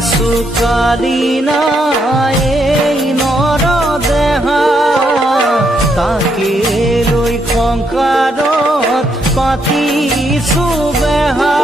কালি নাই এই নৰ দেহা তাকে লৈ সংসাৰত পাতিছো বেহা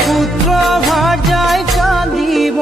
পুত্ৰ ভাজাই কান্দিব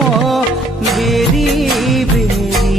বেৰি বেৰি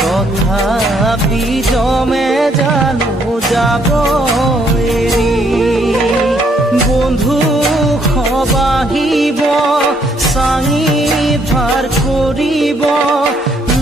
তথাপি জমে জানো যাব ভাৰ কৰিব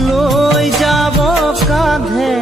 লৈ যাব কান্ধে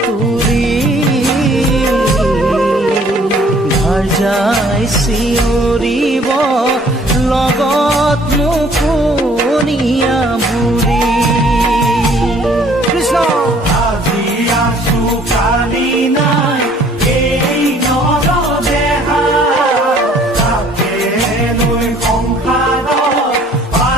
তুৰি যাই চিঞৰিব লগত মুকুনীয়া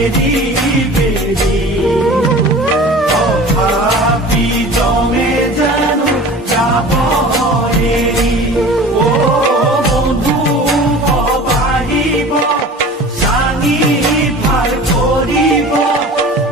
বেৰি বেৰি তথাপি জমে জানো যাব এৰি অ বন্ধু সবাহিব চাঙি ভালো কৰিব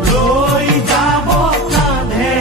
লৈ যাব কান্ধে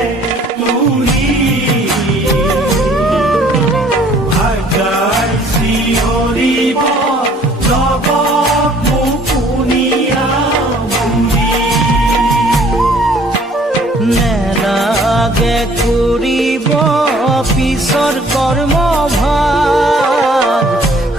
নেলাগে কৰিব পিছৰ কৰ্ম ভাগ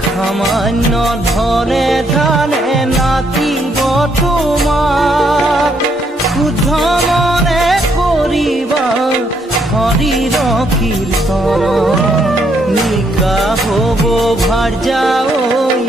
সামান্য ধনে ধানে নাতিব তোমাক শুদ্ধ মনে কৰিবা হৰিৰ কীৰ্তন নিকা হ'ব ভাৰ্যা ঐ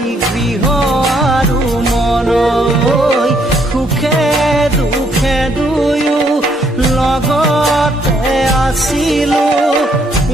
লগতে আছিলো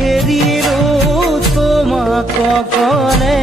এৰিলো তোমাক কলে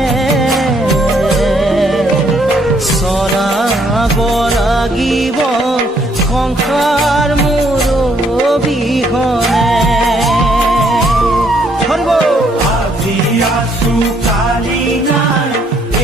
চৰাব লাগিব সংসাৰ মোৰ অবিহনে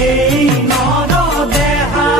এই নদ দেহা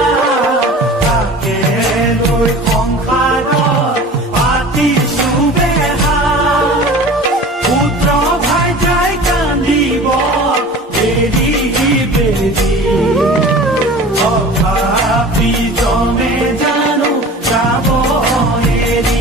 তাকে লৈ সংসাৰ